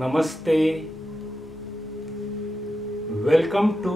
Namaste. Welcome to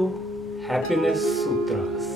Happiness Sutras.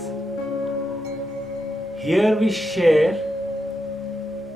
Here we share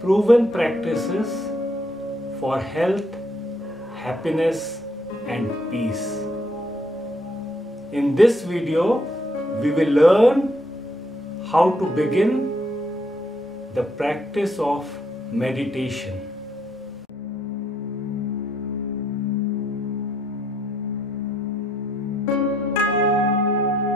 proven practices for health, happiness, and peace. In this video, we will learn how to begin the practice of meditation.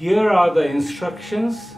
Here are the instructions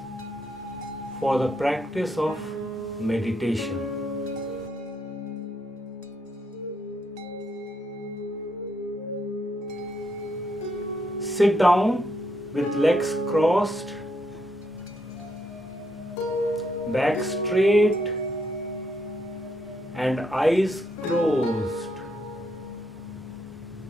for the practice of meditation. Sit down with legs crossed, back straight, and eyes closed.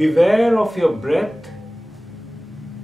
Beware of your breath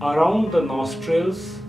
around the nostrils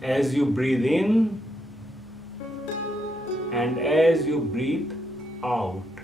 as you breathe in and as you breathe out.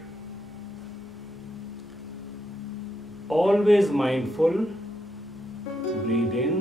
Always mindful, breathe in,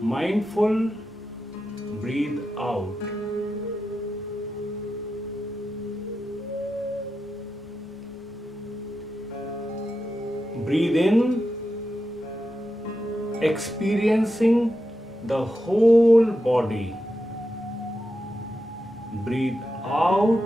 mindful, breathe out. Breathe in, experiencing the whole body. Breathe out,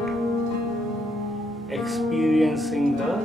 experiencing the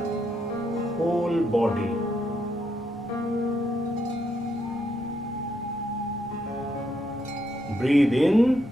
whole body. Breathe in,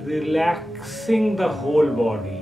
relaxing the whole body.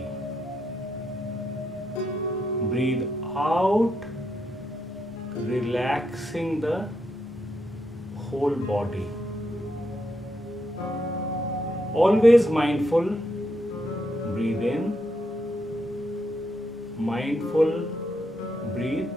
Breathe out, relaxing the whole body. Always mindful, breathe in, mindful, breathe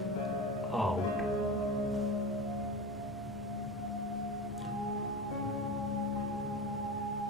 out.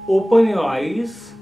Open your eyes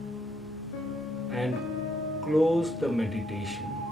and close the meditation.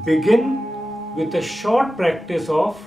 Begin with a short practice of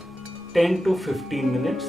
10 to 15 minutes.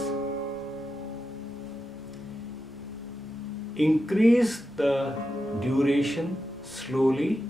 Increase the duration slowly.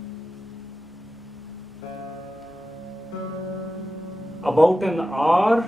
About an hour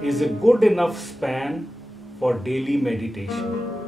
is a good enough span for daily meditation.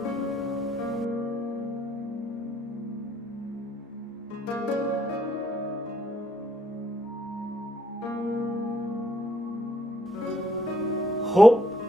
Hope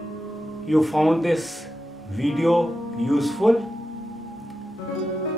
you found this video useful.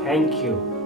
Thank you.